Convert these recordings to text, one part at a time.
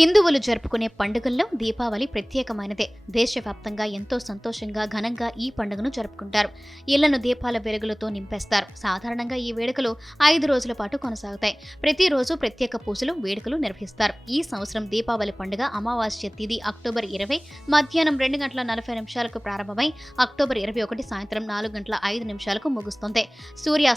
హిందువులు జరుపుకునే పండుగల్లో దీపావళి ప్రత్యేకమైనదే. దేశవ్యాప్తంగా ఎంతో సంతోషంగా ఘనంగా ఈ పండుగను జరుపుకుంటారు. ఇళ్ళను దీపాల వెలుగులతో నింపేస్తారు. సాధారణంగా ఈ వేడుకలు ఐదు రోజుల పాటు కొనసాగుతాయి. ప్రతిరోజు ప్రత్యేక పూజలు వేడుకలు నిర్వహిస్తారు. ఈ సంవత్సరం దీపావళి పండుగ అమావాస్య తిథి అక్టోబర్ ఇరవై మధ్యాహ్నం రెండు గంటల నలభై నిమిషాలకు ప్రారంభమై అక్టోబర్ ఇరవై ఒకటి సాయంత్రం నాలుగు గంటల ఐదు నిమిషాలకు ముగుస్తుంది. సూర్య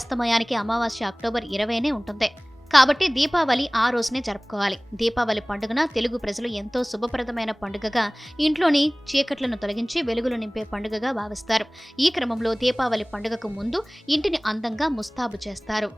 అస్తమయానికి అమావాస్య అక్టోబర్ ఇరవైనే ఉంటుంది. కాబట్టి దీపావళి ఆ రోజునే జరుపుకోవాలి. దీపావళి పండుగన తెలుగు ప్రజలు ఎంతో శుభప్రదమైన పండుగగా ఇంట్లోని చీకట్లను తొలగించి వెలుగులు నింపే పండుగగా భావిస్తారు. ఈ క్రమంలో దీపావళి పండుగకు ముందు ఇంటిని అందంగా ముస్తాబు చేస్తారు.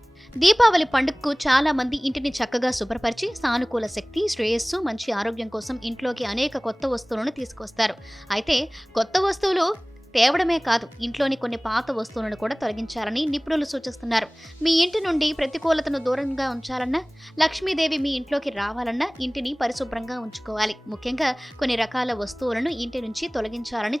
దీపావళి పండుగకు చాలా మంది ఇంటిని చక్కగా శుభ్రపరిచి సానుకూల శక్తి శ్రేయస్సు మంచి ఆరోగ్యం కోసం ఇంట్లోకి అనేక కొత్త వస్తువులను తీసుకొస్తారు. అయితే కొత్త వస్తువులు తేవడమే కాదు ఇంట్లోని కొన్ని పాత వస్తువులను కూడా తొలగించాలని నిపుణులు సూచిస్తున్నారు. మీ ఇంటి నుండి ప్రతికూలతను దూరంగా ఉంచాలన్నా లక్ష్మీదేవి మీ ఇంట్లోకి రావాలన్నా ఇంటిని పరిశుభ్రంగా ఉంచుకోవాలి. ముఖ్యంగా కొన్ని రకాల వస్తువులను ఇంటి నుంచి తొలగించాలని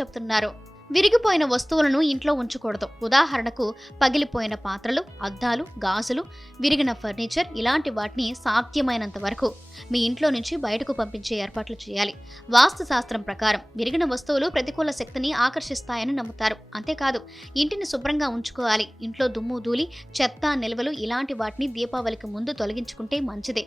చెబుతున్నారు విరిగిపోయిన వస్తువులను ఇంట్లో ఉంచకూడదు. ఉదాహరణకు పగిలిపోయిన పాత్రలు అద్దాలు గాజులు విరిగిన ఫర్నిచర్ ఇలాంటి వాటిని సాధ్యమైనంత వరకు మీ ఇంట్లో నుంచి బయటకు పంపించే ఏర్పాట్లు చేయాలి. వాస్తు శాస్త్రం ప్రకారం విరిగిన వస్తువులు ప్రతికూల శక్తిని ఆకర్షిస్తాయని నమ్ముతారు. అంతేకాదు ఇంటిని శుభ్రంగా ఉంచుకోవాలి. ఇంట్లో దుమ్ము ధూళి చెత్త నిల్వలు ఇలాంటి వాటిని దీపావళికి ముందు తొలగించుకుంటే మంచిదే.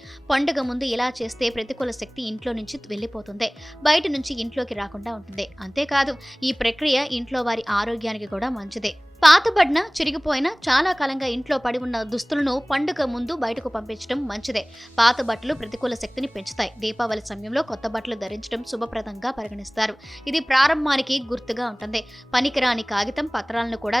పండుగ ముందు ఇలా చేస్తే ప్రతికూల శక్తి ఇంట్లో నుంచి వెళ్ళిపోతుంది. బయట నుంచి ఇంట్లోకి రాకుండా ఉంటుంది. అంతేకాదు ఈ ప్రక్రియ ఇంట్లో వారి ఆరోగ్యానికి కూడా మంచిదే. పాతబడిన చిరిగిపోయిన చాలా కాలంగా ఇంట్లో పడి ఉన్న దుస్తులను పండుగ ముందు బయటకు పంపించడం మంచిదే. పాత బట్టలు ప్రతికూల శక్తిని పెంచుతాయి. దీపావళి సమయంలో కొత్త బట్టలు ధరించడం శుభప్రదంగా పరిగణిస్తారు. ఇది ప్రారంభానికి గుర్తుగా ఉంటుంది. పనికిరాని కాగితం పత్రాలను కూడా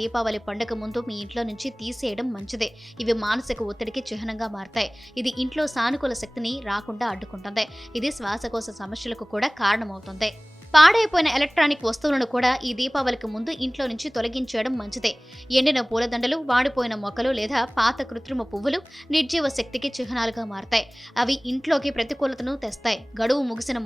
దీపావళి పండుగ ముందు మీ ఇంట్లో నుంచి తీసేయడం మంచిదే. ఇవి మానసిక ఒత్తిడికి చిహ్నంగా మారతాయి. ఇది ఇంట్లో సానుకూల శక్తిని రాకుండా అడ్డుకుంటుంది. ఇది శ్వాసకోశ సమస్యలకు కూడా కారణమవుతుంది. పాడైపోయిన ఎలక్ట్రానిక్ వస్తువులను కూడా ఈ దీపావళికి ముందు ఇంట్లో నుంచి తొలగించేయడం మంచిదే. ఎండిన పూలదండలు వాడిపోయిన మొక్కలు లేదా పాత కృత్రిమ పువ్వులు నిర్జీవ శక్తికి చిహ్నాలుగా మారతాయి. అవి ఇంట్లోకి ప్రతికూలతను తెస్తాయి. గడువు ముగిసిన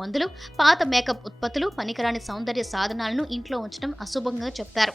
మందులు పాత మేకప్ ఉత్పత్తులు పనికిరాని సౌందర్య సాధనాలను ఇంట్లో ఉంచడం అశుభంగా చెప్తారు.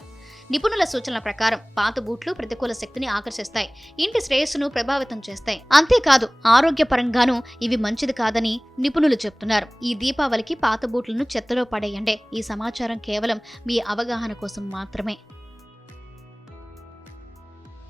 నిపుణుల సూచనల ప్రకారం పాత బూట్లు ప్రతికూల శక్తిని ఆకర్షిస్తాయి. ఇంటి శ్రేయస్సును ప్రభావితం చేస్తాయి. అంతేకాదు ఆరోగ్యపరంగానూ ఇవి మంచిది కాదని నిపుణులు చెప్తున్నారు. ఈ దీపావళికి పాత బూట్లను చెత్తలో పడేయండి. ఈ సమాచారం కేవలం మీ అవగాహన కోసం మాత్రమే.